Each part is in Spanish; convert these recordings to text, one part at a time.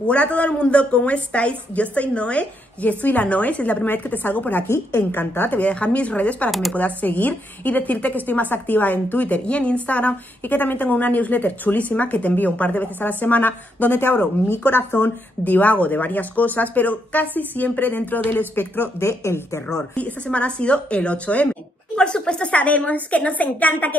Hola a todo el mundo, ¿cómo estáis? Yo soy Noé, yo soy la Noé, si es la primera vez que te salgo por aquí, encantada. Te voy a dejar mis redes para que me puedas seguir y decirte que estoy más activa en Twitter y en Instagram y que también tengo una newsletter chulísima que te envío un par de veces a la semana donde te abro mi corazón, divago de varias cosas, pero casi siempre dentro del espectro del terror. Y esta semana ha sido el 8M por supuesto sabemos que nos encanta que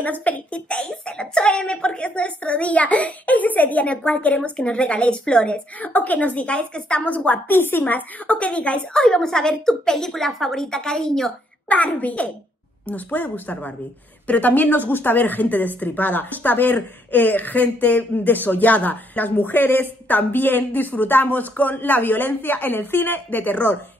nos felicitéis el 8M porque es nuestro día. Es ese día en el cual queremos que nos regaléis flores o que nos digáis que estamos guapísimas o que digáis hoy vamos a ver tu película favorita, cariño, Barbie. Nos puede gustar Barbie, pero también nos gusta ver gente destripada, nos gusta ver eh, gente desollada. Las mujeres también disfrutamos con la violencia en el cine de terror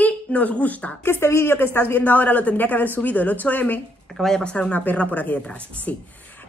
y nos gusta. Que este vídeo que estás viendo ahora lo tendría que haber subido el 8M. Acaba de pasar una perra por aquí detrás, sí.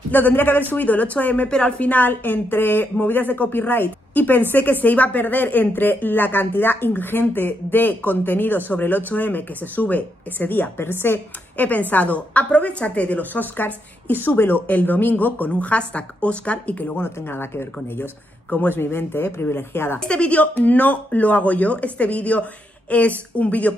Lo tendría que haber subido el 8M, pero al final, entre movidas de copyright y pensé que se iba a perder entre la cantidad ingente de contenido sobre el 8M que se sube ese día per se, he pensado, aprovechate de los Oscars y súbelo el domingo con un hashtag Oscar y que luego no tenga nada que ver con ellos, como es mi mente, ¿eh? privilegiada. Este vídeo no lo hago yo, este vídeo es un vídeo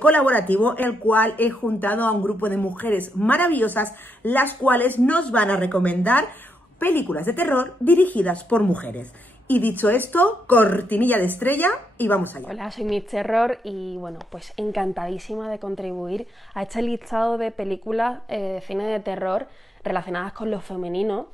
colaborativo el cual he juntado a un grupo de mujeres maravillosas, las cuales nos van a recomendar películas de terror dirigidas por mujeres. Y dicho esto, cortinilla de estrella y vamos allá. Hola, soy Miss Terror y bueno, pues encantadísima de contribuir a este listado de películas eh, de cine de terror relacionadas con lo femenino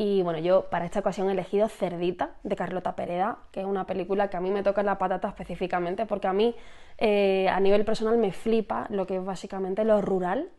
y bueno, yo para esta ocasión he elegido Cerdita de Carlota Pereda, que es una película que a mí me toca la patata específicamente, porque a mí eh, a nivel personal me flipa lo que es básicamente lo rural.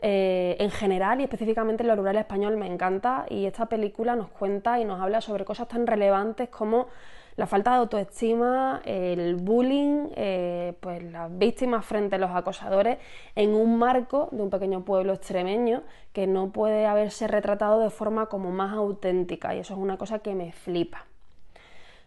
Eh, en general y específicamente lo rural español me encanta y esta película nos cuenta y nos habla sobre cosas tan relevantes como la falta de autoestima, el bullying, eh, pues las víctimas frente a los acosadores en un marco de un pequeño pueblo extremeño que no puede haberse retratado de forma como más auténtica y eso es una cosa que me flipa.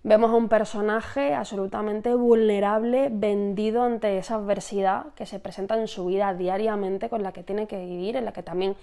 Vemos a un personaje absolutamente vulnerable, vendido ante esa adversidad que se presenta en su vida diariamente, con la que tiene que vivir, en la que también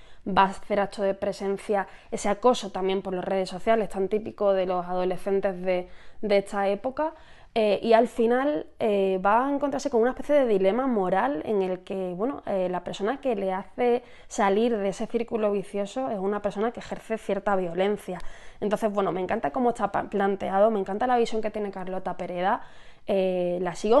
va a hacer acto de presencia, ese acoso también por las redes sociales, tan típico de los adolescentes de, esta época. Eh, y al final eh, va a encontrarse con una especie de dilema moral en el que bueno, eh, la persona que le hace salir de ese círculo vicioso es una persona que ejerce cierta violencia. Entonces, bueno, me encanta cómo está planteado, me encanta la visión que tiene Carlota Pereda. la sigo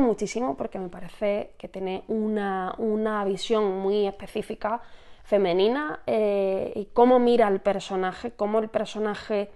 muchísimo porque me parece que tiene una, una visión muy específica femenina eh, y cómo mira el personaje, cómo el personaje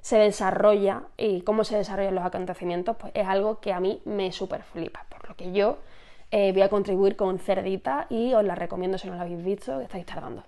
se desarrolla y cómo se desarrollan los acontecimientos, pues es algo que a mí me super flipa, por lo que yo eh, voy a contribuir con Cerdita y os la recomiendo si no la habéis visto, que estáis tardando.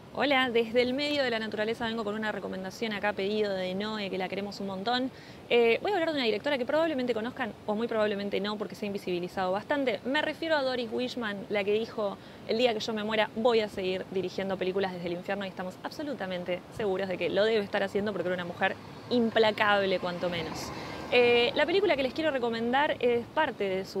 Hola, desde el medio de la naturaleza vengo con una recomendación acá pedido de Noé, que la queremos un montón. Eh, voy a hablar de una directora que probablemente conozcan o muy probablemente no porque se ha invisibilizado bastante. Me refiero a Doris Wishman, la que dijo, el día que yo me muera voy a seguir dirigiendo películas desde el infierno y estamos absolutamente seguros de que lo debe estar haciendo porque era una mujer implacable cuanto menos. Eh, la película que les quiero recomendar es parte de su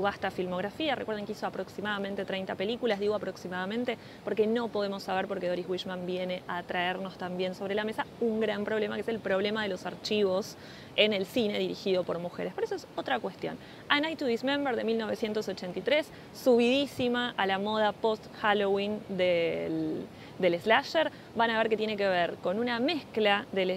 vasta filmografía. Recuerden que hizo aproximadamente 30 películas, digo aproximadamente porque no podemos saber porque Doris Wishman viene a traernos también sobre la mesa un gran problema que es el problema de los archivos en el cine dirigido por mujeres. Pero eso es otra cuestión. A Night to Dismember de 1983, subidísima a la moda post-Halloween del del slasher, van a ver que tiene que ver con una mezcla del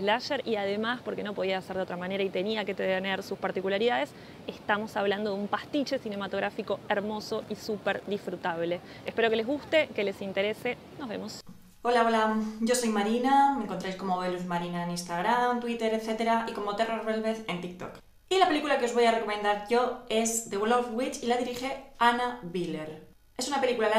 slasher y además, porque no podía ser de otra manera y tenía que tener sus particularidades, estamos hablando de un pastiche cinematográfico hermoso y súper disfrutable. Espero que les guste, que les interese. Nos vemos. Hola, hola, yo soy Marina, me encontráis como Velus Marina en Instagram, Twitter, etc. y como Terror Velvet en TikTok. Y la película que os voy a recomendar yo es The Wolf Witch y la dirige Anna Biller. Es una película del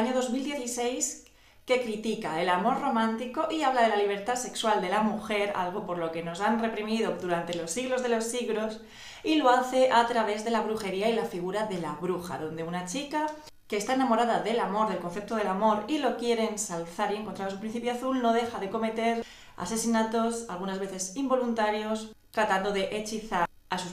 año 2016 que critica el amor romántico y habla de la libertad sexual de la mujer, algo por lo que nos han reprimido durante los siglos de los siglos, y lo hace a través de la brujería y la figura de la bruja, donde una chica que está enamorada del amor, del concepto del amor, y lo quiere ensalzar y encontrar su principio azul, no deja de cometer asesinatos, algunas veces involuntarios, tratando de hechizar a sus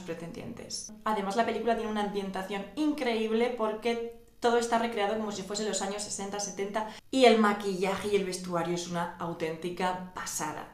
pretendientes. Además, la película tiene una ambientación increíble porque todo está recreado como si fuese los años 60, 70 y el maquillaje y el vestuario es una auténtica pasada.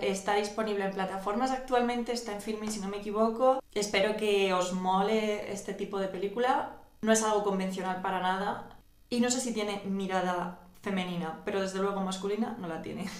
Está disponible en plataformas actualmente, está en Filmin si no me equivoco. Espero que os mole este tipo de película. No es algo convencional para nada y no sé si tiene mirada femenina, pero desde luego masculina no la tiene.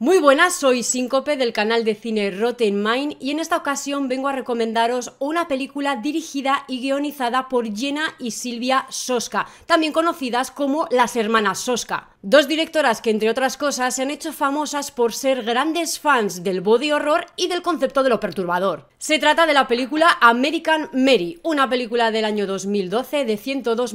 Muy buenas, soy Síncope del canal de cine Rotten Mind y en esta ocasión vengo a recomendaros una película dirigida y guionizada por Jenna y Silvia Soska, también conocidas como las hermanas Soska. Dos directoras que, entre otras cosas, se han hecho famosas por ser grandes fans del body horror y del concepto de lo perturbador. Se trata de la película American Mary, una película del año 2012 de 102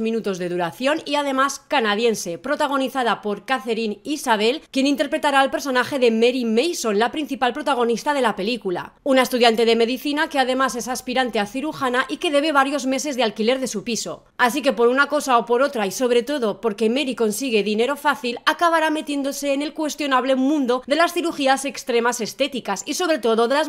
minutos de duración y además canadiense, protagonizada por Catherine Isabel, quien interpretará al personaje de Mary Mason, la principal protagonista de la película. Una estudiante de medicina que además es aspirante a cirujana y que debe varios meses de alquiler de su piso. Así que por una cosa o por otra y sobre todo porque Mary consigue dinero fácil, acabará metiéndose en el cuestionable mundo de las cirugías extremas estéticas y sobre todo de las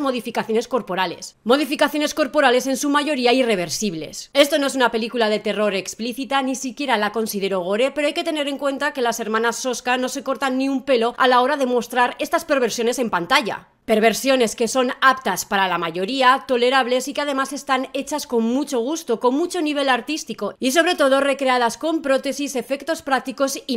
modificaciones corporales. Modificaciones corporales en su mayoría irreversibles. Esto no es una película de terror explícita, ni siquiera la considero gore, pero hay que tener en cuenta que las hermanas Soska no se cortan ni un pelo a la hora de mostrar estas perversiones en pantalla. Perversiones que son aptas para la mayoría, tolerables y que además están hechas con mucho gusto, con mucho nivel artístico y sobre todo recreadas con prótesis, efectos prácticos y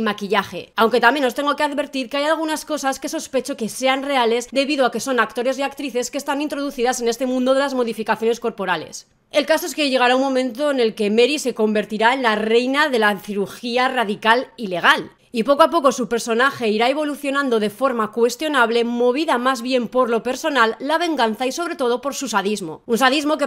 maquillaje. Aunque también os tengo que advertir que hay algunas cosas que sospecho que sean reales debido a que son actores y actrices que están introducidas en este mundo de las modificaciones corporales. El caso es que llegará un momento en el que Mary se convertirá en la reina de la cirugía radical ilegal. Y poco a poco su personaje irá evolucionando de forma cuestionable, movida más bien por lo personal, la venganza y sobre todo por su sadismo. Un sadismo que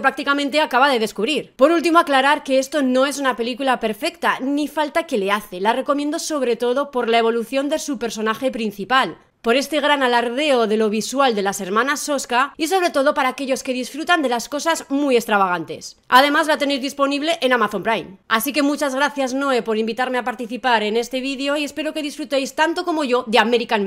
prácticamente acaba de descubrir. Por último, aclarar que esto no es una película perfecta, ni falta que le hace. La recomiendo sobre todo por la evolución de su personaje principal por este gran alardeo de lo visual de las hermanas Soska y sobre todo para aquellos que disfrutan de las cosas muy extravagantes. Además la tenéis disponible en Amazon Prime. Así que muchas gracias Noé por invitarme a participar en este vídeo y espero que disfrutéis tanto como yo de American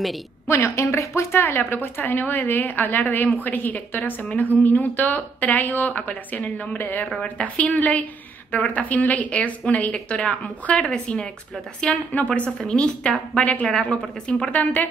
Mary. Bueno, en respuesta a la propuesta de Noé de hablar de mujeres directoras en menos de un minuto, traigo a colación el nombre de Roberta Findlay. Roberta Findlay es una directora mujer de cine de explotación, no por eso feminista, vale aclararlo porque es importante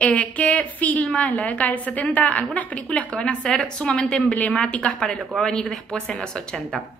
eh, que filma en la década del 70 algunas películas que van a ser sumamente emblemáticas para lo que va a venir después en los 80.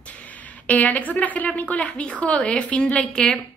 Eh, Alexandra Heller Nicholas dijo de Findlay que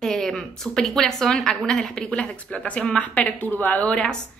eh, sus películas son algunas de las películas de explotación más perturbadoras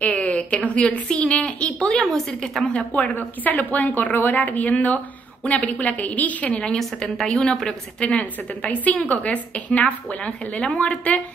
que nos dio el cine y podríamos decir que estamos de acuerdo, quizás lo pueden corroborar viendo una película que dirige en el año 71 pero que se estrena en el 75 que es Snuff o El Ángel de la Muerte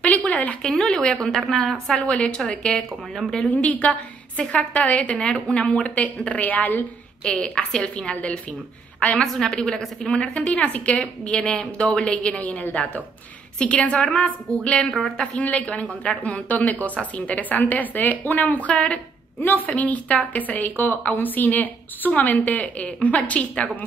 Película de las que no le voy a contar nada, salvo el hecho de que, como el nombre lo indica, se jacta de tener una muerte real eh, hacia el final del film. Además es una película que se filmó en Argentina, así que viene doble y viene bien el dato. Si quieren saber más, googleen Roberta Findlay que van a encontrar un montón de cosas interesantes de una mujer no feminista que se dedicó a un cine sumamente eh, machista como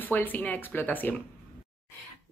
fue el cine de explotación.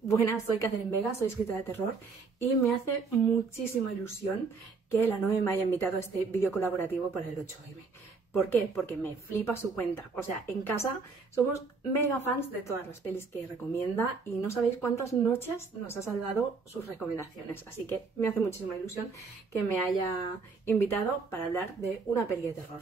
Buenas, soy Catherine Vega, soy escritora de terror y me hace muchísima ilusión que la 9 me haya invitado a este vídeo colaborativo para el 8M. ¿Por qué? Porque me flipa su cuenta. O sea, en casa somos mega fans de todas las pelis que recomienda y no sabéis cuántas noches nos ha salvado sus recomendaciones. Así que me hace muchísima ilusión que me haya invitado para hablar de una peli de terror.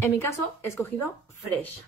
En mi caso, he escogido Fresh.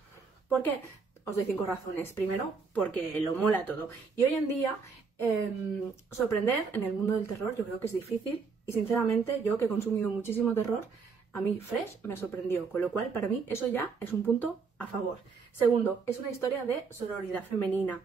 ¿Por qué? Os doy cinco razones. Primero, porque lo mola todo. Y hoy en día, eh, sorprender en el mundo del terror yo creo que es difícil. Y sinceramente, yo que he consumido muchísimo terror, a mí Fresh me sorprendió. Con lo cual, para mí, eso ya es un punto a favor. Segundo, es una historia de sororidad femenina.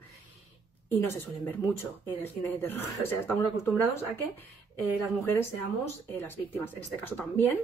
Y no se suelen ver mucho en el cine de terror. O sea, estamos acostumbrados a que eh, las mujeres seamos eh, las víctimas. En este caso también.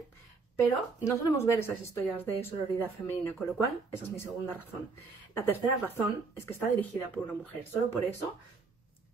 Pero no solemos ver esas historias de sororidad femenina, con lo cual esa es mi segunda razón. La tercera razón es que está dirigida por una mujer. Solo por eso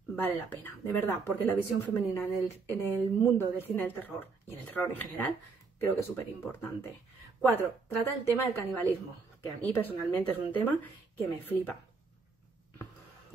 vale la pena, de verdad, porque la visión femenina en el, en el mundo del cine del terror y en el terror en general creo que es súper importante. Cuatro, trata el tema del canibalismo, que a mí personalmente es un tema que me flipa.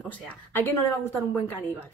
O sea, ¿a quién no le va a gustar un buen caníbal?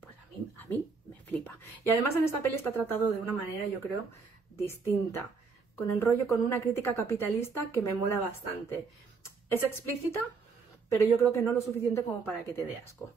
Pues a mí, a mí me flipa. Y además en esta peli está tratado de una manera, yo creo, distinta, con el rollo, con una crítica capitalista que me mola bastante. Es explícita, pero yo creo que no lo suficiente como para que te dé asco.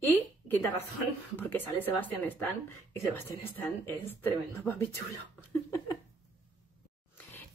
Y quinta razón, porque sale Sebastián Stan, y Sebastián Stan es tremendo papi chulo.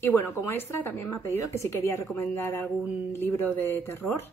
Y bueno, como extra también me ha pedido que si quería recomendar algún libro de terror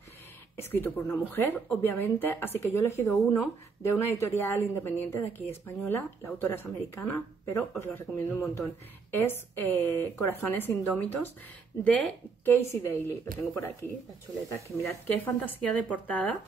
escrito por una mujer, obviamente, así que yo he elegido uno de una editorial independiente de aquí española, la autora es americana, pero os lo recomiendo un montón. Es eh, Corazones Indómitos de Casey Daly, lo tengo por aquí, la chuleta, que mirad qué fantasía de portada,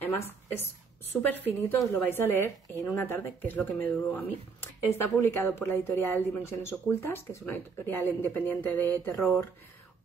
además es súper finito, os lo vais a leer en una tarde, que es lo que me duró a mí. Está publicado por la editorial Dimensiones Ocultas, que es una editorial independiente de terror,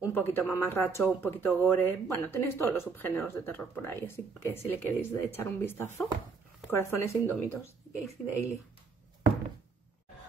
un poquito mamarracho, un poquito gore. Bueno, tenéis todos los subgéneros de terror por ahí, así que si le queréis echar un vistazo, Corazones Indómitos, Casey Daly.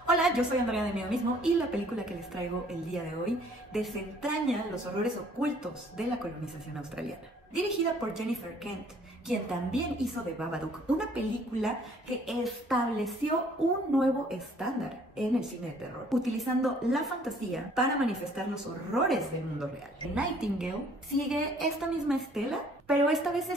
Hola, yo soy Andrea de Miedo Mismo y la película que les traigo el día de hoy desentraña los horrores ocultos de la colonización australiana. Dirigida por Jennifer Kent, quien también hizo The Babadook, una película que estableció un nuevo estándar en el cine de terror, utilizando la fantasía para manifestar los horrores del mundo real. Nightingale sigue esta misma estela, pero esta vez se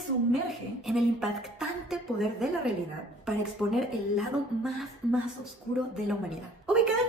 sumerge en el impactante poder de la realidad para exponer el lado más, más oscuro de la humanidad.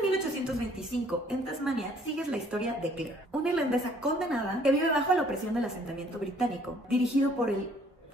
1825, en Tasmania, sigues la historia de Claire, una irlandesa condenada que vive bajo la opresión del asentamiento británico, dirigido por el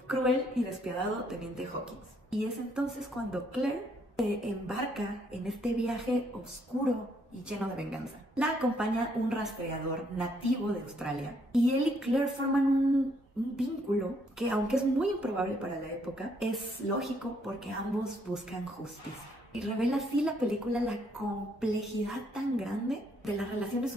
cruel y despiadado teniente Hawkins. Y es entonces cuando Claire se embarca en este viaje oscuro y lleno de venganza. La acompaña un rastreador nativo de Australia y él y Claire forman un, un vínculo que aunque es muy improbable para la época, es lógico porque ambos buscan justicia. Y revela así la película la complejidad tan grande de las relaciones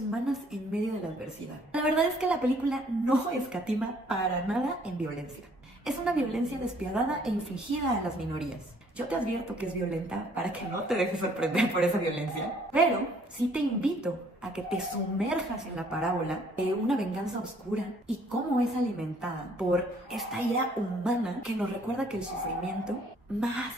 humanas en medio de la adversidad. La verdad es que la película no escatima para nada en violencia es una violencia despiadada e infligida a las minorías. Yo te advierto que es violenta para que no te dejes sorprender por esa violencia, pero sí te invito a que te sumerjas en la parábola de una venganza oscura y cómo es alimentada por esta ira humana que nos recuerda que el sufrimiento más,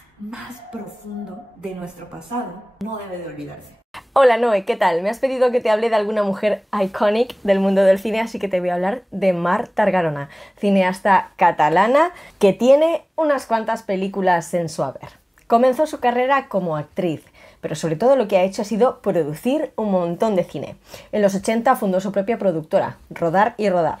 más profundo de nuestro pasado no debe de olvidarse. Hola Noé, ¿qué tal? Me has pedido que te hable de alguna mujer iconic del mundo del cine, así que te voy a hablar de Mar Targarona, cineasta catalana que tiene unas cuantas películas en su haber. Comenzó su carrera como actriz, pero sobre todo lo que ha hecho ha sido producir un montón de cine. En los 80 fundó su propia productora, Rodar y Rodar.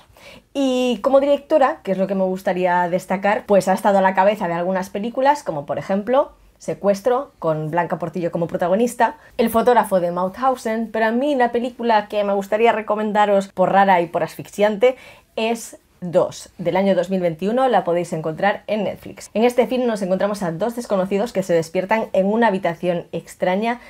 Y como directora, que es lo que me gustaría destacar, pues ha estado a la cabeza de algunas películas, como por ejemplo Secuestro, con Blanca Portillo como protagonista, El fotógrafo de Mauthausen, pero a mí la película que me gustaría recomendaros por rara y por asfixiante es 2 del año 2021 la podéis encontrar en Netflix. En este film nos encontramos a dos desconocidos que se despiertan en una habitación extraña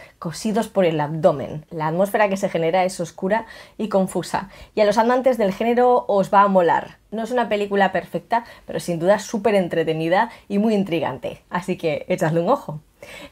cosidos por el abdomen. La atmósfera que se genera es oscura y confusa y a los amantes del género os va a molar. No es una película perfecta, pero sin duda súper entretenida y muy intrigante, así que echadle un ojo.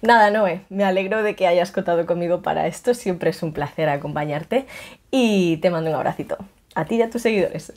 Nada, Noé, me alegro de que hayas contado conmigo para esto, siempre es un placer acompañarte y te mando un abracito. A ti y a tus seguidores.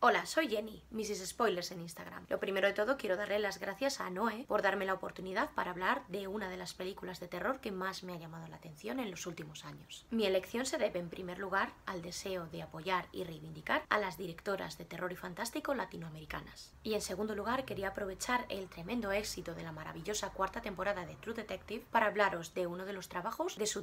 Hola, soy Jenny, Mrs. Spoilers en Instagram. Lo primero de todo quiero darle las gracias a Noé por darme la oportunidad para hablar de una de las películas de terror que más me ha llamado la atención en los últimos años. Mi elección se debe en primer lugar al deseo de apoyar y reivindicar a las directoras de terror y fantástico latinoamericanas. Y en segundo lugar quería aprovechar el tremendo éxito de la maravillosa cuarta temporada de True Detective para hablaros de uno de los trabajos de su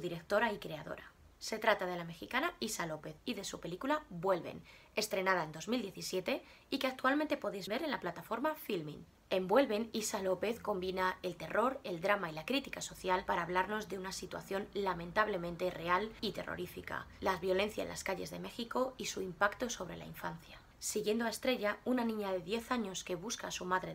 directora y creadora. Se trata de la mexicana Isa López y de su película Vuelven, estrenada en 2017 y que actualmente podéis ver en la plataforma Filming. En Vuelven, Isa López combina el terror, el drama y la crítica social para hablarnos de una situación lamentablemente real y terrorífica, la violencia en las calles de México y su impacto sobre la infancia. Siguiendo a Estrella, una niña de 10 años que busca a su madre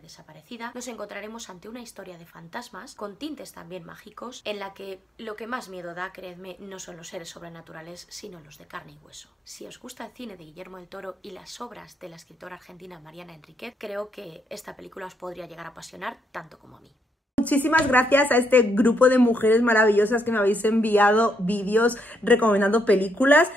desaparecida, nos encontraremos ante una historia de fantasmas, con tintes también mágicos, en la que lo que más miedo da, creedme, no son los seres sobrenaturales, sino los de carne y hueso. Si os gusta el cine de Guillermo del Toro y las obras de la escritora argentina Mariana Enriquez, creo que esta película os podría llegar a apasionar tanto como a mí. Muchísimas gracias a este grupo de mujeres maravillosas que me habéis enviado vídeos recomendando películas.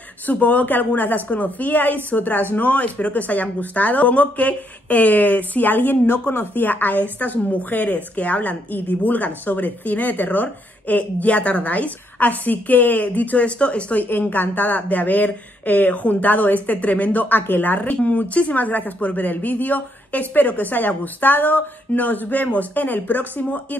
Supongo que algunas las conocíais, otras no. Espero que os hayan gustado. Supongo que eh, si alguien no conocía a estas mujeres que hablan y divulgan sobre cine de terror, eh, ya tardáis. Así que, dicho esto, estoy encantada de haber eh, juntado este tremendo aquelarre. Muchísimas gracias por ver el vídeo. Espero que os haya gustado. Nos vemos en el próximo y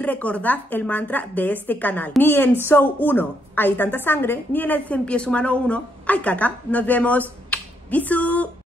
recordad el mantra de este canal. Ni en Show 1 hay tanta sangre, ni en el 100 pies humano 1 hay caca. Nos vemos. Bisú.